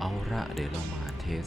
เอาละเดี๋ยวเรามาเทส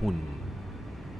หุ่น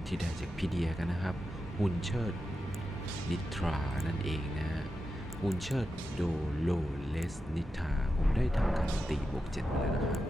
ที่ได้จากพีเดียกันนะครับ หุ่นเชิดนิทรานั่นเองนะฮะหุ่นเชิดโดโลเลสนิทราผมได้ทำการตีบวกเจ็ดมาแล้วนะครับ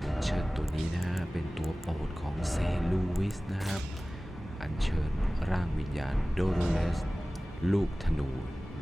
หุ่นเชิดตัวนี้นะฮะเป็นตัวโปรดของเซลูวิสนะครับ อัญเชิญร่างวิญญาณโดโลเลสลูกธนู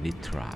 นิทรา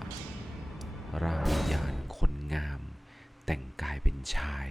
ร่างวิญญาณคนงาม แต่งกายเป็นชาย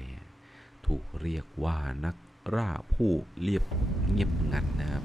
ถูกเรียกว่านักล่าผู้เรียบเงียบงันนะครับ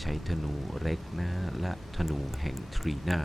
ใช้ธนูเล็กนะและธนูแห่งทรีนา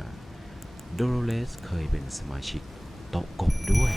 โดโรเลสเคยเป็นสมาชิกโต๊ะกบด้วย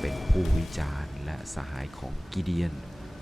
เป็นผู้วิจารณ์และสหายของกิเดียน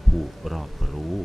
ผู้รอบรู้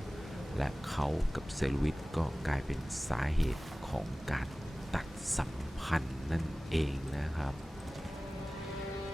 และเขากับเซลวิตก็กลายเป็นสาเหตุของการตัดสัมพันธ์นั่นเองนะครับ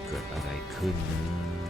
เกิดอะไรขึ้นนะ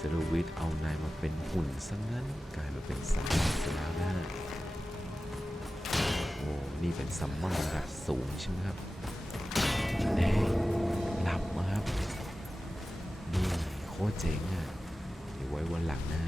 เซลวิตเอานายมาเป็นหุ่นซะงั้นกลายมาเป็นสายไปแล้วนะโอ้นี่เป็นซัมมอนระดับสูงใช่ไหมครับเอ้ยหลับมาครับ นี่โคตรเจ๋งอะเดี๋ยวไว้วันหลังนะ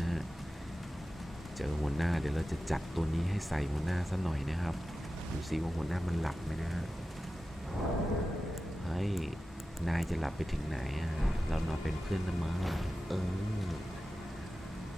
เจอหัวหน้าเดี๋ยวเราจะจัดตัวนี้ให้ใส่หัวหน้าซะหน่อยนะครับดูซิว่าหัวหน้ามันหลับไหมนะเฮ้ย นายจะหลับไปถึงไหนอะ เรานอนเป็นเพื่อนกันมาเออ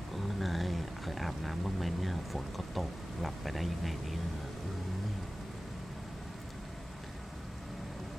เออนายเคยอาบน้ำบ้างไหมเนี่ย ฝนก็ตก หลับไปได้ยังไงเนี่ยเอ้ย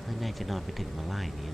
เฮ้ยนายจะนอนไปถึงเมื่อไหร่เนี่ย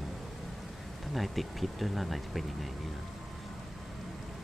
ถ้านายติดพิษด้วยล้วนายจะเป็นยังไงเนี่ย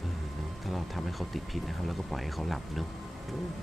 เออเนาะ ถ้าเราทำให้เขาติดพิษนะครับ แล้วก็ปล่อยให้เขาหลับเนาะ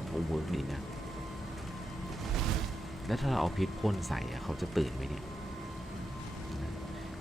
โอ้เวิร์กดีนะ แล้วถ้าเราเอาพิษพ่นใส่เขาจะตื่นไหมเนี่ย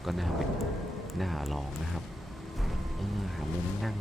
ก็น่าเป็นน่าลองนะครับ เออหามุมนั่ง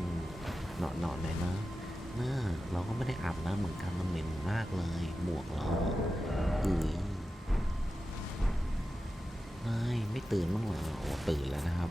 เนาะเนาะหน่อยนะเน่าเราก็ไม่ได้อาบน้ำเหมือนกันมันเหม็นมากเลยหมวกเราอือเฮ้ยไม่ตื่นบ้างเหรอโอ้ตื่นแล้วนะครับ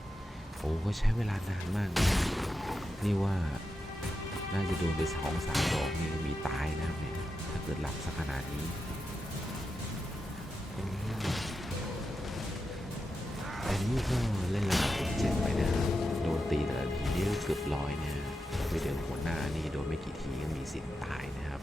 โอ้ก็ใช้เวลานานมากนะนี่ว่าน่าจะโดนไปสองสามดอกนี่ก็มีตายนะครับเนี่ยถ้าเกิดหลับสักขนาดนี้ ก็เกือบร้อยนะไปเดี๋ยวหัวหน้านี่โดนไม่กี่ทีก็มีสิทธิ์ตายนะครับ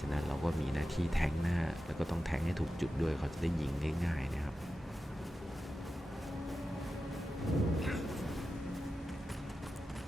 ฉะนั้นเราก็มีหน้าที่แทงหน้า แล้วก็ต้องแทงให้ถูกจุดด้วยเขาจะได้ยิงได้ง่ายนะครับ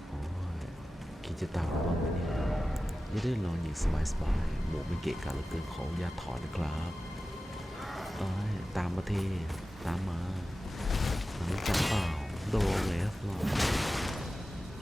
โอ้ยคิดจตามราบ้างไหมเนี่ยอย่าได้นอนอย่างสบายๆหมวกไม่เกะกะเหลือเกินขออนุญาถอดนะครับเอ้ยตามมาเทตามมารู้จักเปล่าโดเลสเรา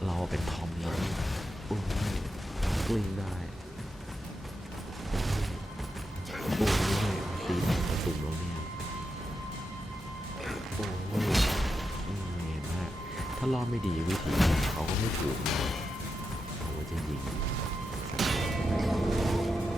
เราเป็นทอมแล้วโอ้ยกลิ้งได้โอ้ยตีตรงกระตุ่มแล้วเนี่ยโอ้ยอืมเห็นไหมถ้ารอดไม่ดีวิธีเขาก็ไม่ถูกนะเขาจะยิง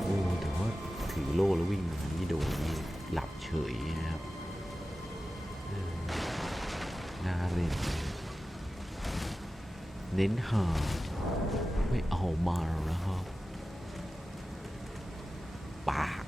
โอ้แต่ว่าถือโล่แล้ววิ่งมานี่โดนนี่หลับเฉยนะครับน่าเล่น เน้นหาไม่เอามาแล้วครับปาก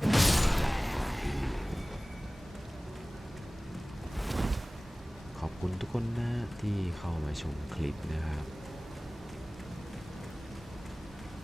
ขอบคุณทุกคนนะที่เข้ามาชมคลิปนะครับ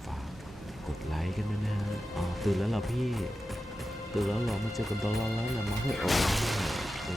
ฝากกดไลค์กันด้วยนะอ๋อตื่นแล้วเหรอพี่ ตื่นแล้วเหรอมาเจอกันตอนแล้วเหรอมาเฮ้ยโอ้ยโอ้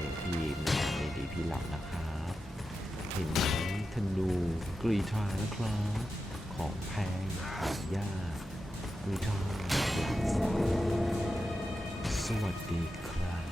ยพี่นอนไม่ดีพี่หลับนะครับ เห็นไหมธนู รีทานะครับ ของแพงหายากกรีทาหลักสสวัสดีครับ